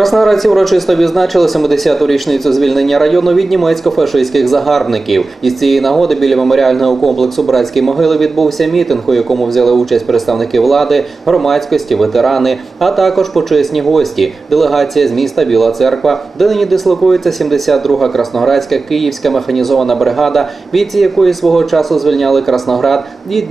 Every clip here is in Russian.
Красноградці урочисто відзначили 70-ту річницю звільнення району від німецько-фашистських загарбників. Із цієї нагоди біля меморіального комплексу братські могили відбувся мітинг, у якому взяли участь представники влади, громадськості, ветерани, а також почесні гості. Делегація з міста Біла Церква, де нині дислокується 72-га Красноградська Київська механізована бригада, бійці якої свого часу звільняли Красноград від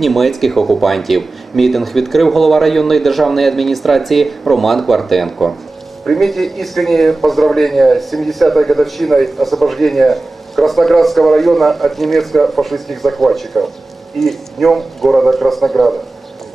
німецьких окупантів. Мітинг відкрив голова районної державної адміністрації Роман Квартенко. Примите искренние поздравления с 70-й годовщиной освобождения Красноградского района от немецко-фашистских захватчиков и Днем города Краснограда.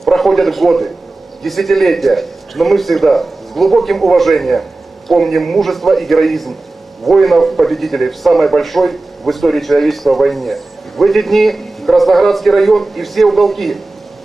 Проходят годы, десятилетия, но мы всегда с глубоким уважением помним мужество и героизм воинов-победителей в самой большой в истории человечества войне. В эти дни Красноградский район и все уголки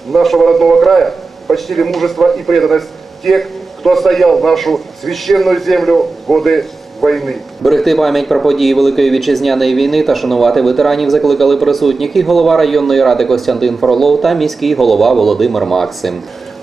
нашего родного края почтили мужество и преданность тех, кто стоял нашу священную землю в годы войны. Берегти пам'ять про події Великої вітчизняної війни та шанувати ветеранів закликали присутніх і голова районної ради Костянтин Фролов та міський голова Володимир Максим.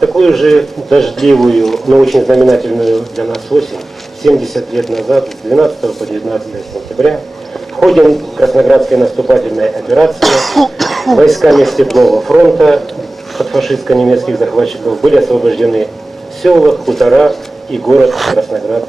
Такую же дождливую, но очень знаменательную для нас осень, 70 лет назад, с 12 по 19 сентября, в ходе Красноградской наступательной операции войсками Степного фронта от фашистско-немецких захватчиков были освобождены села, хутора и город Красноград,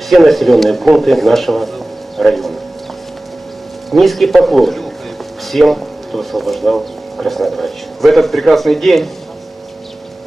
все населенные пункты нашего района. Низкий поклон всем, кто освобождал Красноградчик. в этот прекрасный день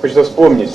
хочется вспомнить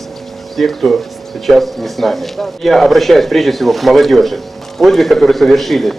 тех, кто сейчас не с нами. Я обращаюсь прежде всего к молодежи. Подвиг, который совершили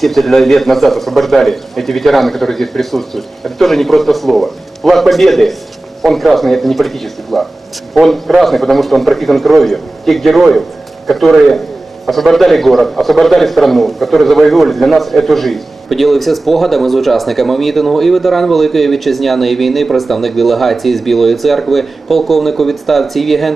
70 лет назад, освобождали эти ветераны, которые здесь присутствуют, это тоже не просто слово. Флаг Победы, он красный, это не политический флаг. Он красный, потому что он пропитан кровью тех героев, которые освобождали город, освобождали страну, которые завоевывали для нас эту жизнь. Поділився спогадами з учасниками мітингу і ветеран Великої вітчизняної війни, представник делегації з Білої церкви, полковник у відставці Євген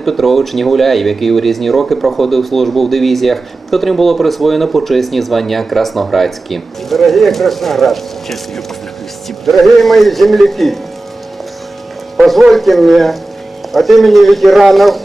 Петрович Нігуляєв, який у різні роки проходив службу в дивізіях, котрим було присвоєно почесні звання Красноградські. Дорогие красноградцы, дорогие мои земляки, Позвольте мне от имени ветеранов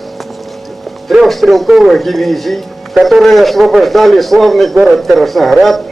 трех стрелковых дивизий, которые освобождали славный город Красноград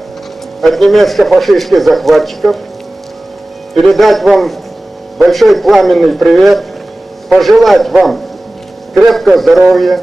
от немецко-фашистских захватчиков, передать вам большой пламенный привет, пожелать вам крепкого здоровья,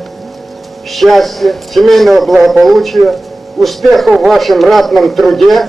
счастья, семейного благополучия, успехов в вашем ратном труде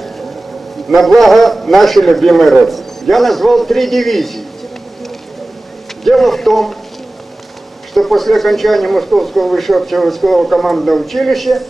на благо нашей любимой Родины. Я назвал три дивизии. Дело в том, что после окончания Московского высшего командного училища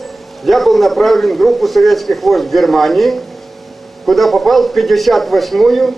я был направлен в группу советских войск Германии, куда попал в 58-ю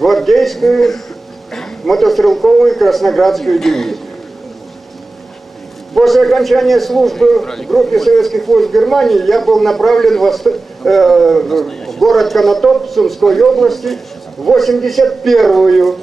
гвардейскую мотострелковую Красноградскую дивизию. После окончания службы в группе советских войск Германии я был направлен в, Осто- э, в город Конотоп Сумской области в 81-ю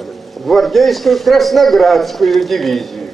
гвардейскую Красноградскую дивизию.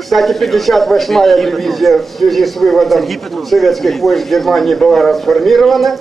Кстати, 58-я дивизия в связи с выводом советских войск в Германии была расформирована,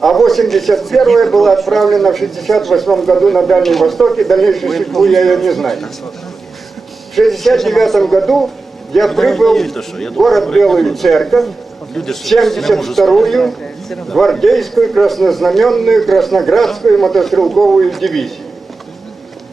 а 81-я была отправлена в 68 году на Дальнем Востоке, дальнейшую судьбу я ее не знаю. В 69 году я прибыл в город Белую Церковь, в 72-ю гвардейскую краснознаменную красноградскую мотострелковую дивизию.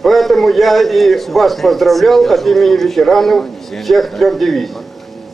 Поэтому я и вас поздравлял от имени ветеранов всех трех дивизий.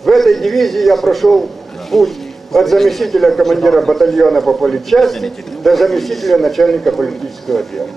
В этой дивизии я прошел путь от заместителя командира батальона по политчасти до заместителя начальника политического отдела.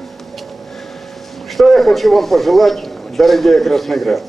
Что я хочу вам пожелать, дорогие красноградцы?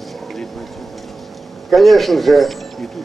Конечно же,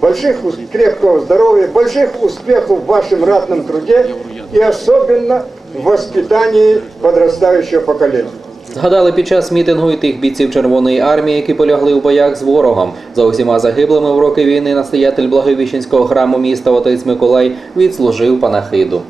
больших, крепкого здоровья, больших успехов в вашем ратном труде и особенно в воспитании подрастающего поколения. Згадали під час мітингу і тих бійців Червоної армії, які полягли у боях з ворогом. За усіма загиблими в роки війни настоятель Благовіщенського храму міста Отець Миколай відслужив панахиду.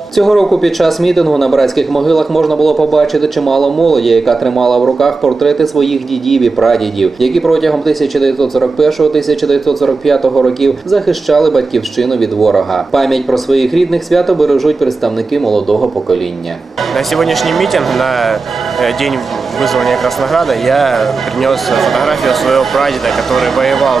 Цього року під час мітингу на братських могилах можна було побачити чимало молоді, яка тримала в руках портрети своїх дідів і прадідів, які протягом 1941-1945 років захищали батьківщину від ворога. Пам'ять про своїх рідних свято бережуть представники молодого покоління. На сьогоднішній мітинг на э, день вызвания Краснограда, я принес фотографию своего прадеда, который воевал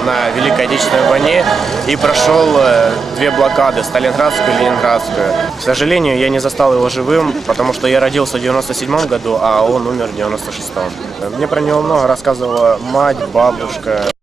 на Великой Отечественной войне и прошел э, две блокады, Сталинградскую и Ленинградскую. К сожалению, я не застал его живым, потому что я родился в 97 году, а он умер в 96-м. Мне про него много рассказывала мать, бабушка.